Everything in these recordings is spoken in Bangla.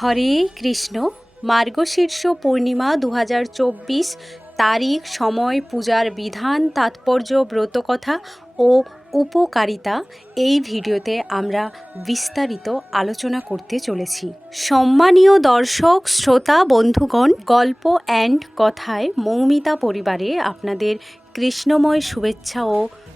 হরে কৃষ্ণ, মার্গশীর্ষ পূর্ণিমা দু হাজার চব্বিশ, তারিখ, সময়, পূজার বিধান, তাৎপর্য, ব্রতকথা ও উপকারিতা এই ভিডিওতে আমরা বিস্তারিত আলোচনা করতে চলেছি। সম্মানীয় দর্শক, শ্রোতা, বন্ধুগণ, গল্প অ্যান্ড কথায় মৌমিতা পরিবারে আপনাদের কৃষ্ণময় শুভেচ্ছা ও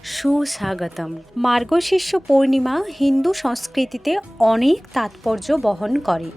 সুস্বাগতম। মার্গশীর্ষ পূর্ণিমা হিন্দু সংস্কৃতিতে অনেক তাৎপর্য বহন করে।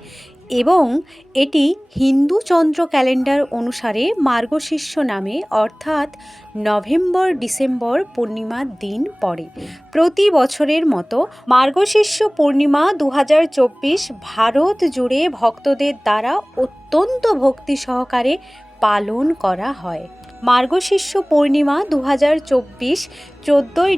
এবং এটি হিন্দু চন্দ্র ক্যালেন্ডার অনুসারে মার্গশীর্ষ নামে, অর্থাৎ নভেম্বর ডিসেম্বর পূর্ণিমার দিন পড়ে। প্রতি বছরের মতো মার্গশীর্ষ পূর্ণিমা দু হাজার চব্বিশ ভারত জুড়ে ভক্তদের দ্বারা অত্যন্ত ভক্তি সহকারে পালন করা হয়। মার্গশীর্ষ পূর্ণিমা দু হাজার চব্বিশ, চোদ্দোই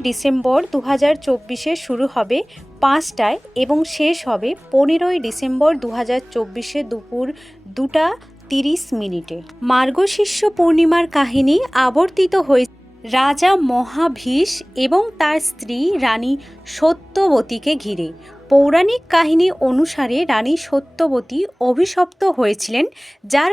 ডিসেম্বর দু হাজার চব্বিশে শুরু হবে পাঁচটায় এবং শেষ হবে পনেরোই ডিসেম্বর দু হাজার চব্বিশে দুপুর দুটা তিরিশ মিনিটে। মার্গশীর্ষ পূর্ণিমার কাহিনী আবর্তিত হয়ে রাজা মহাভীষ এবং তার স্ত্রী রানী সত্যবতীকে ঘিরে। পৌরাণিক কাহিনী অনুসারে রানী সত্যবতী অভিশপ্ত হয়েছিলেন, যার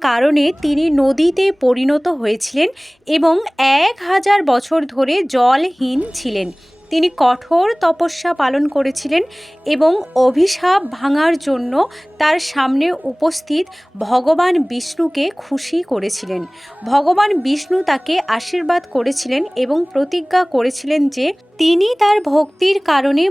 কারণে তিনি নদীতে পরিণত হয়েছিলেন এবং এক হাজার বছর ধরে জলহীন ছিলেন। তিনি কঠোর তপস্যা পালন করেছিলেন এবং অভিশাপ ভাঙার জন্য তার সামনে উপস্থিত ভগবান বিষ্ণুকে খুশি করেছিলেন। ভগবান বিষ্ণু তাকে আশীর্বাদ করেছিলেন এবং প্রতিজ্ঞা করেছিলেন যে তিনি তার ভক্তির কারণে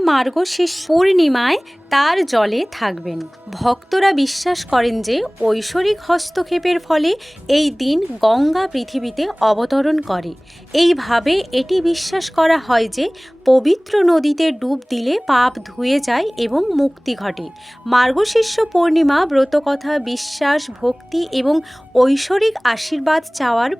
মার্গশীর্ষ পূর্ণিমায় তার জলে থাকবেন। ভক্তরা বিশ্বাস করেন যে ঐশ্বরিক হস্তক্ষেপের ফলে এই দিন গঙ্গা পৃথিবীতে অবতরণ করে। এইভাবে এটি বিশ্বাস করা হয় যে পবিত্র নদীতে ডুব দিলে পাপ ধুয়ে যায় এবং মুক্তি ঘটে। মার্গশীর্ষ পূর্ণিমা, ব্রতকথা, বিশ্বাস, ভক্তি এবং ঐশ্বরিক আশীর্বাদ চাওয়ার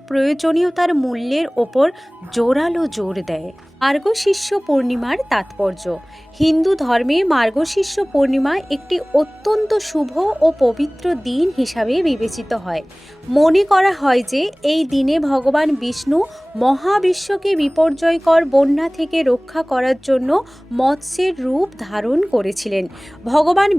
প্রয়োজনীয়তার মূল্যের ওপর জোরালো জোর দেয়। মার্গশীর্ষ পূর্ণিমার তাৎপর্য। হিন্দু ধর্মে মার্গশীর্ষ পূর্ণিমা একটি অত্যন্ত শুভ ও পবিত্র দিন হিসাবে বিবেচিত হয়। মনে করা হয় যে, এই দিনে ভগবান বিষ্ণু মহাবিশ্বকে বিপর্যয়কর বন্যা থেকে রক্ষা করার জন্য মৎস্যের রূপ ধারণ করেছিলেন। ভগবান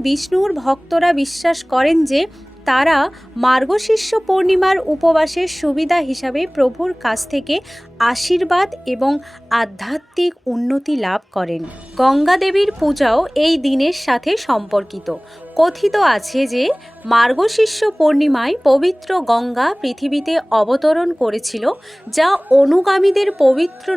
বিষ্ণুর ভক্তরা বিশ্বাস করেন যে, তারা মার্গশীর্ষ পূর্ণিমার উপবাসের সুবিধা হিসাবে প্রভুর কাছ থেকে আশীর্বাদ এবং আধ্যাত্মিক উন্নতি লাভ করেন। গঙ্গা দেবীর পূজাও এই দিনের সাথে সম্পর্কিত। কথিত আছে যে মার্গশীর্ষ পূর্ণিমায় পবিত্র গঙ্গা পৃথিবীতে অবতরণ করেছিল, যা অনুগামীদের পবিত্র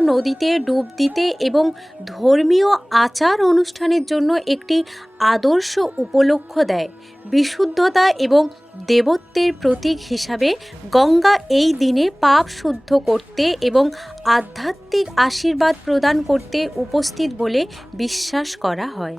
নদীতে ডুব দিতে এবং ধর্মীয় আচার অনুষ্ঠানের জন্য একটি আদর্শ উপলক্ষ দেয়। বিশুদ্ধতা এবং দেবত্বের প্রতীক হিসাবে গঙ্গা এই দিনে পাপ শুদ্ধ করতে এবং আধ্যাত্মিক আশীর্বাদ প্রদান করতে উপস্থিত বলে বিশ্বাস করা হয়।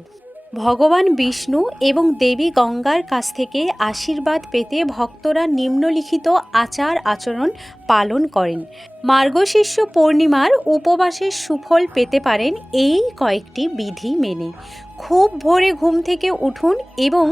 ভগবান বিষ্ণু এবং দেবী গঙ্গার কাছ থেকে আশীর্বাদ পেতে ভক্তরা নিম্নলিখিত আচার আচরণ পালন করেন। মার্গশীর্ষ পূর্ণিমার উপবাসের সুফল পেতে পারেন এই কয়েকটি বিধি মেনে। খুব ভোরে ঘুম থেকে উঠুন এবং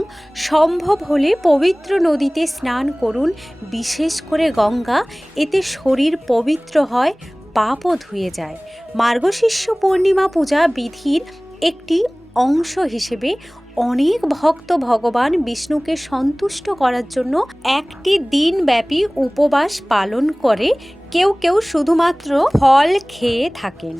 সম্ভব হলে পবিত্র নদীতে স্নান করুন, বিশেষ করে গঙ্গা, এতে শরীর পবিত্র হয়, পাপও ধুয়ে যায়। মার্গশীর্ষ পূর্ণিমা পূজা বিধির একটি অংশ হিসেবে অনেক ভক্ত ভগবান বিষ্ণুকে সন্তুষ্ট করার জন্য একটি দিনব্যাপী উপবাস পালন করে। কেউ কেউ শুধুমাত্র ফল খেয়ে থাকেন।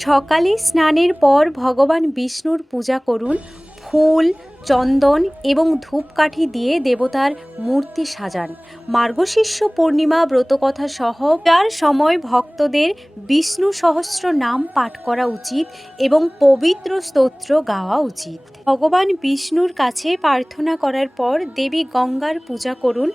সকালে স্নানের পর ভগবান বিষ্ণুর পূজা করুন। ফুল চন্দন এবং ধূপকাঠি দিয়ে দেবতার মূর্তি সাজান। মার্গশীর্ষ পূর্ণিমা ব্রতকথা সহ যার সময় ভক্তদের বিষ্ণু সহস্র নাম পাঠ করা উচিত এবং পবিত্র স্তোত্র গাওয়া উচিত। ভগবান বিষ্ণুর কাছে প্রার্থনা করার পর দেবী গঙ্গার পূজা করুন।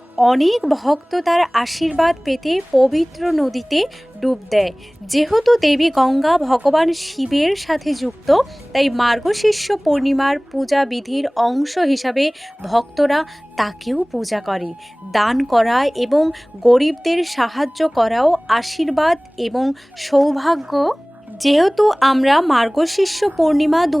অনেক ভক্ত তার আশীর্বাদ পেতে পবিত্র নদীতে ডুব দেয়। যেহেতু দেবী গঙ্গা ভগবান শিবের সাথে যুক্ত, তাই মার্গশীর্ষ পূর্ণিমার পূজা বিধির অংশ হিসাবে ভক্তরা তাকেও পূজা করে। দান করা এবং গরিবদের সাহায্য করাও আশীর্বাদ এবং সৌভাগ্য যেহেতু আমরা মার্গশীর্ষ পূর্ণিমা দু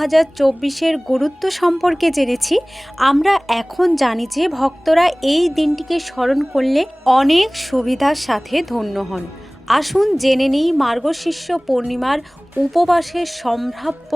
হাজার চব্বিশের গুরুত্ব সম্পর্কে জেনেছি, আমরা এখন জানি যে ভক্তরা এই দিনটিকে স্মরণ করলে অনেক সুবিধার সাথে ধন্য হন। আসুন জেনে নিই মার্গশীর্ষ পূর্ণিমার উপবাসের সম্ভাব্য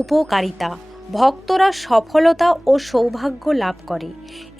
উপকারিতা। ভক্তরা সফলতা ও সৌভাগ্য লাভ করে।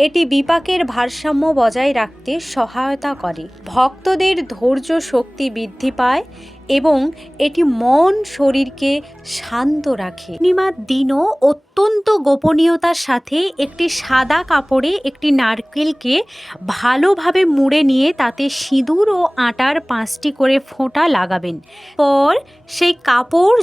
এটি বিপাকের ভারসাম্য বজায় রাখতে সহায়তা করে। ভক্তদের ধৈর্য শক্তি বৃদ্ধি পায়। এবং এটি মন শরীরকে শান্ত রাখে। পূর্ণিমার দিনও অত্যন্ত গোপনীয়তার সাথে একটি সাদা কাপড়ে একটি নারকেলকে ভালোভাবে মুড়ে নিয়ে তাতে সিঁদুর ও আটার পাঁচটি করে ফোঁটা লাগাবেন। পর সেই কাপড়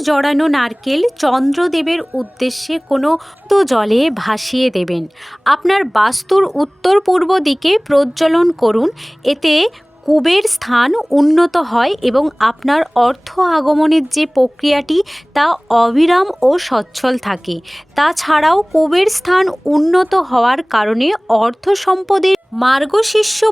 জড়ানো নারকেল চন্দ্রদেবের উদ্দেশ্যে কোনো তো জলে ভাসিয়ে দেবেন। আপনার বাস্তুর উত্তর পূর্ব দিকে প্রজ্বলন করুন। এতে কুবের স্থান উন্নত হয় এবং আপনার অর্থ আগমনের যে প্রক্রিয়াটি তা অবিরাম ও সচ্ছল থাকে। তাছাড়াও কুবের স্থান উন্নত হওয়ার কারণে অর্থ সম্পদের মার্গশিষ্য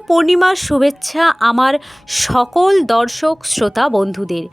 পূর্ণিমার শুভেচ্ছা আমার সকল দর্শক, শ্রোতা, বন্ধুদের।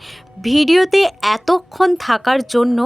ভিডিওতে এতক্ষণ থাকার জন্য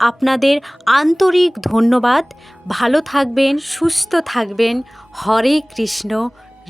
আপনাদের আন্তরিক ধন্যবাদ। ভালো থাকবেন, সুস্থ থাকবেন। হরে কৃষ্ণ,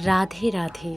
রাধে রাধে।